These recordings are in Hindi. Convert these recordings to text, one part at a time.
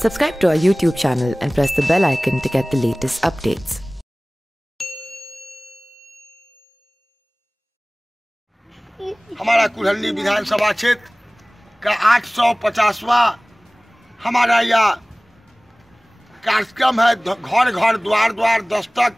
Subscribe to our YouTube channel and press the bell icon to get the latest updates. हमारा कुल्हनी विधानसभा क्षेत्र का आठ सौ पचासवा हमारा यह कार्यक्रम है घर घर द्वार द्वार दस्तक,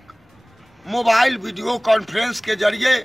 मोबाइल वीडियो कॉन्फ्रेंस के ज़रिए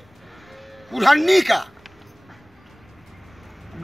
कुल्हनी का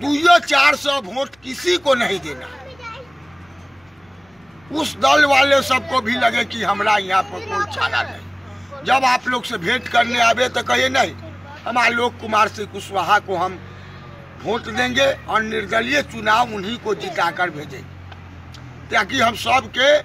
दुइयो चार सौ वोट किसी को नहीं देना उस दल वाले सबको भी लगे कि हमरा यहाँ पर कोई चारा नहीं। जब आप लोग से भेंट करने आवे तो कहे नहीं हम आलोक कुमार सिंह कुशवाहा को हम वोट देंगे और निर्दलीय चुनाव उन्हीं को जिताकर भेजेंगे। ताकि हम सब के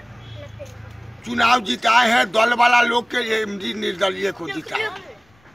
चुनाव जिताए हैं, दल वाला लोग के एमडी निर्दलीय को जिताए।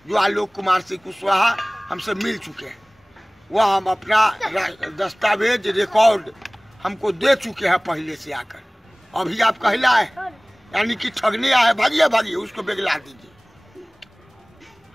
जो आलोक कुमार सिंह कुशवाहा हमसे मिल चुके हैं, वह हम अपना दस्तावेज़ रिकॉर्ड हमको दे चुके हैं पहले से आकर। अभी आप कहला है। यानी कि ठगने आए भागिए भागिए उसको बेगला दीजिए।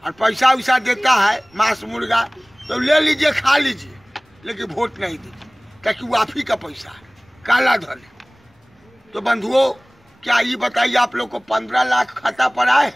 और पैसा वैसा देता है मांस मुर्गा तो ले लीजिए खा लीजिए लेकिन वोट नहीं दीजिए ताकि वो आप ही का पैसा है काला धन है। तो बंधुओं क्या ये बताइए आप लोग को पंद्रह लाख खाता पर आए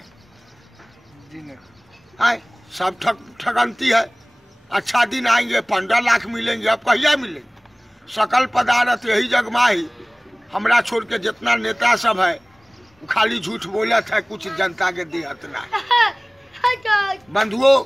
आए सब ठग ठगंती है। अच्छा दिन आएँगे पंद्रह लाख मिलेंगे अब कहिया मिलेंगे? सकल पदार्थ यही जगमाही हमरा छोड़ के जितना नेता सब है खाली झूठ बोलत है कुछ जनता के देहत ना। बंधुओं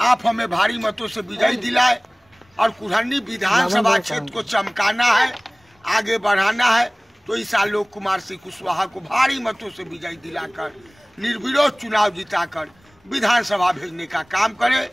आप हमें भारी मतों से विजय दिलाए और कुल्हनी विधानसभा क्षेत्र को चमकाना है आगे बढ़ाना है तो इस आलोक कुमार सिंह कुशवाहा को भारी मतों से विजय दिलाकर निर्विरोध चुनाव जिताकर विधानसभा भेजने का काम करें।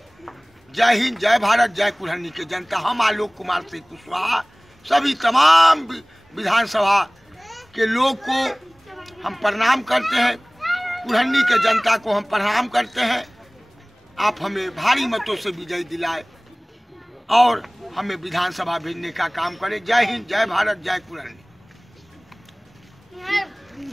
जय हिंद जय भारत जय कुल्हनी के जनता। हम आलोक कुमार सिंह कुशवाहा सभी तमाम विधानसभा के लोग को हम प्रणाम करते हैं। कुल्हनी के जनता को हम प्रणाम करते हैं। आप हमें भारी मतों से विजय दिलाए और हमें विधानसभा भेजने का काम करें। जय हिंद, जय भारत, जय कुल्हनी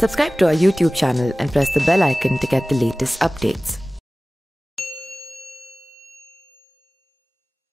Subscribe to our YouTube channel and press the bell icon to get the latest updates.